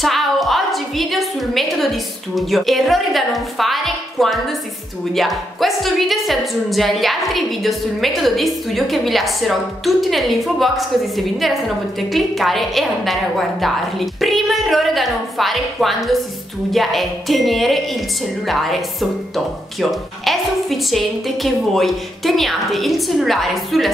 Ciao, oggi video sul metodo di studio, errori da non fare quando si studia. Questo video si aggiunge agli altri video sul metodo di studio che vi lascerò tutti nell'info box così se vi interessano potete cliccare e andare a guardarli. Primo errore da non fare quando si studia è tenere il cellulare sott'occhio. Sufficiente che voi teniate il cellulare sulla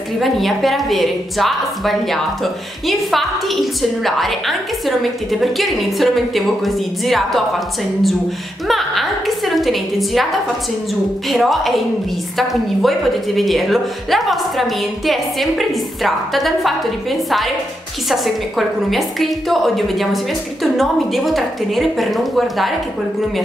scrivania per avere già sbagliato. Infatti il cellulare, anche se lo mettete, perché io all'inizio lo mettevo così, girato a faccia in giù, ma anche se lo tenete girato a faccia in giù, però è in vista, quindi voi potete vederlo, la vostra mente è sempre distratta dal fatto di pensare chissà se qualcuno mi ha scritto, oddio vediamo se mi ha scritto, no mi devo trattenere per non guardare che qualcuno mi ha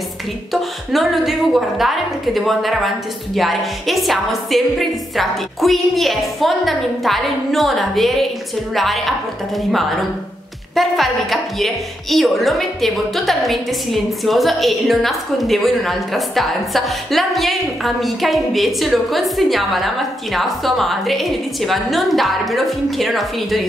scritto, non lo devo guardare perché devo andare avanti a studiare. E siamo sempre distratti, quindi è fondamentale non avere il cellulare a portata di mano per farvi capire, io lo mettevo totalmente silenzioso e lo nascondevo in un'altra stanza. La mia amica invece lo consegnava la mattina a sua madre e le diceva non darmelo finché non ho finito di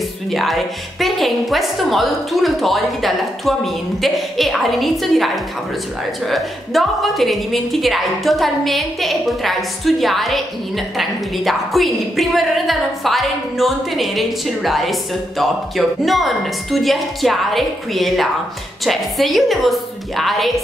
studiare, perché in questo modo tu lo togli dalla tua mente e all'inizio dirai cavolo cellulare, cellulare, dopo te ne dimenticherai totalmente e potrai studiare in tranquillità. Quindi, primo errore da non fare, non tenere il cellulare sott'occhio. Non studiare chiare qui e là. Cioè se io devo studiare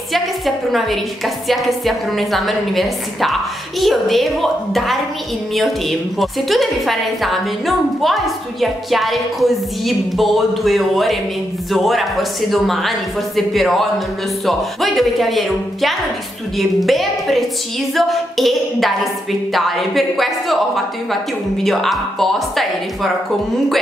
sia che sia per una verifica sia che sia per un esame all'università io devo darmi il mio tempo. Se tu devi fare l'esame non puoi studiare così boh due ore mezz'ora forse domani forse però non lo so. Voi dovete avere un piano di studi ben preciso e da rispettare. Per questo ho fatto infatti un video apposta e ne farò comunque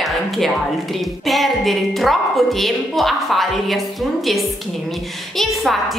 anche altri. Perdere troppo tempo a fare riassunti e schemi. Infatti,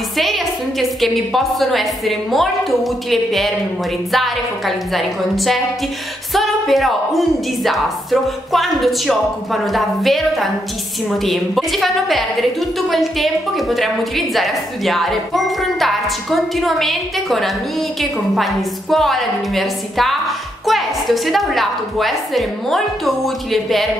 se i riassunti e schemi possono essere molto utili per memorizzare, focalizzare i concetti, sono però un disastro quando ci occupano davvero tantissimo tempo e ci fanno perdere tutto quel tempo che potremmo utilizzare a studiare. Confrontarci continuamente con amiche, compagni di scuola, di università questo se da un lato può essere molto utile per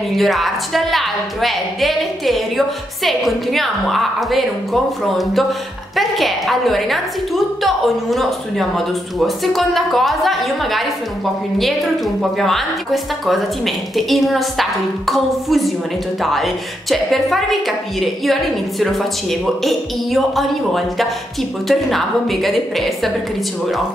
migliorarci, dall'altro è deleterio se continuiamo a avere un confronto perché allora innanzitutto ognuno studia a modo suo. Seconda cosa io magari sono un po' più indietro tu un po' più avanti. Questa cosa ti mette in uno stato di confusione totale. Cioè per farvi capire io all'inizio lo facevo e io ogni volta tipo tornavo mega depressa perché dicevo no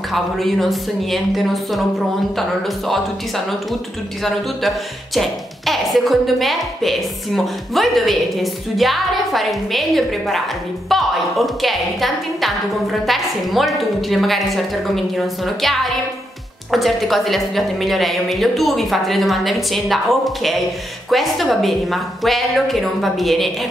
cavolo io non so niente non sono pronta non lo so tutti sanno tutto tutti sanno tutto cioè è secondo me pessimo. Voi dovete studiare, fare il meglio e prepararvi. Poi, ok, di tanto in tanto confrontarsi è molto utile, magari certi argomenti non sono chiari, o certe cose le ha studiate meglio lei o meglio tu, vi fate le domande a vicenda, ok, questo va bene, ma quello che non va bene è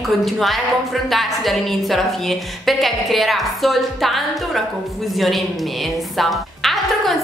continuare a confrontarsi dall'inizio alla fine, perché vi creerà soltanto una confusione immensa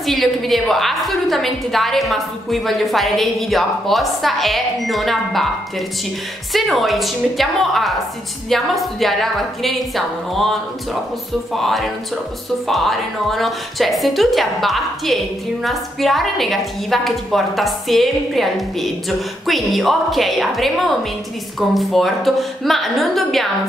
consiglio che vi devo assolutamente dare ma su cui voglio fare dei video apposta è non abbatterci. Se noi ci mettiamo a se ci andiamo a studiare la mattina e iniziamo no non ce la posso fare non ce la posso fare no no. Cioè se tu ti abbatti entri in una spirale negativa che ti porta sempre al peggio. Quindi ok avremo momenti di sconforto ma non dobbiamo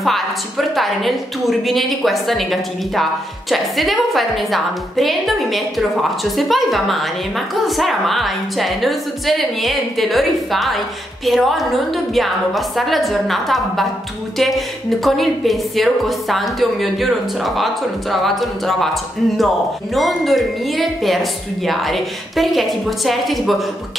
farci portare nel turbine di questa negatività. Cioè se devo fare un esame prendo mi metto lo faccio faccio? Se poi va male ma cosa sarà mai? Cioè non succede niente lo rifai. Però non dobbiamo passare la giornata abbattute con il pensiero costante oh mio dio non ce la faccio non ce la faccio non ce la faccio no non dormire per studiare. Perché tipo certi tipo ok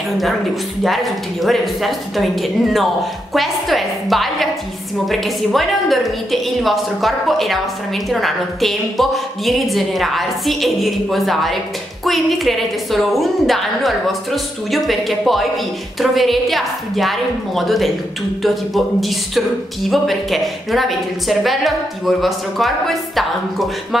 non, non devo studiare tutte le ore devo studiare assolutamente no questo è sbagliatissimo perché se voi non dormite il vostro corpo e la vostra mente non hanno tempo di rigenerarsi e di riposare quindi creerete solo un danno al vostro studio perché poi vi troverete a studiare in modo del tutto tipo distruttivo perché non avete il cervello attivo, il vostro corpo è stanco, ma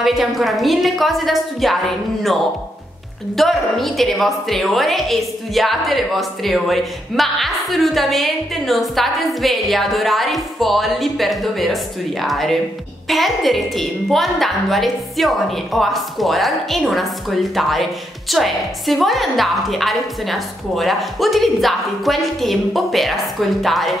avete ancora mille cose da studiare? No, dormite le vostre ore e studiate le vostre ore ma assolutamente non state svegli ad orari folli per dover studiare perdere tempo andando a lezione o a scuola e non ascoltare. Cioè, se voi andate a lezione a scuola, utilizzate quel tempo per ascoltare,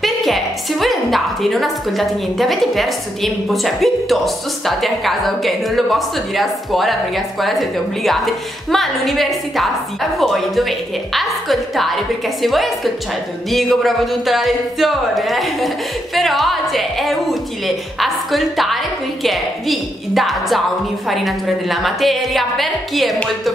perché se voi andate e non ascoltate niente, avete perso tempo, cioè piuttosto state a casa, ok, non lo posso dire a scuola perché a scuola siete obbligati, ma all'università sì. Voi dovete ascoltare, perché se voi ascoltate, cioè non dico proprio tutta la lezione, eh, però cioè, è utile ascoltare perché vi dà già un'infarinatura della materia, per chi è molto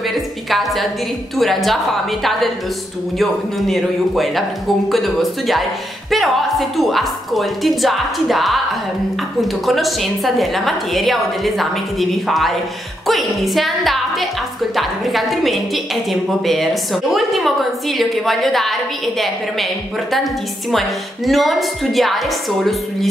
perspicace addirittura già fa metà dello studio non ero io quella perché comunque dovevo studiare però se tu ascolti già ti dà ehm, appunto conoscenza della materia o dell'esame che devi fare. Quindi se andate ascoltate perché altrimenti è tempo perso. L'ultimo consiglio che voglio darvi ed è per me importantissimo è non studiare solo sugli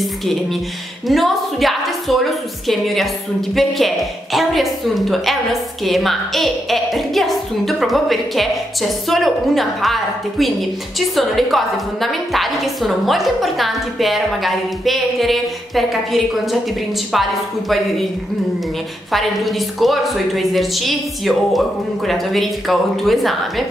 schemi. Non studiate solo su schemi o riassunti perché è un riassunto è uno schema e è riassunto proprio perché c'è solo una parte, quindi ci sono le cose fondamentali che sono molto importanti per magari ripetere, per capire i concetti principali su cui puoi mm, fare il tuo discorso, i tuoi esercizi o comunque la tua verifica o il tuo esame,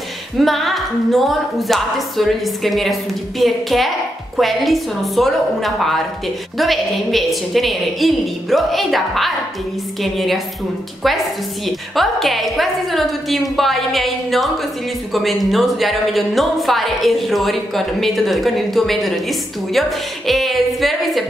ma non usate solo gli schemi riassunti perché quelli sono solo una parte. Dovete invece tenere il libro e da parte gli schemi riassunti, questo sì. Ok, questi sono tutti un po' i miei non consigli su come non studiare o meglio non fare errori con, metodo, con il tuo metodo di studio e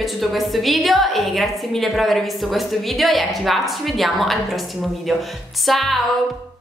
piaciuto questo video e grazie mille per aver visto questo video e a chi va ci vediamo al prossimo video. Ciao!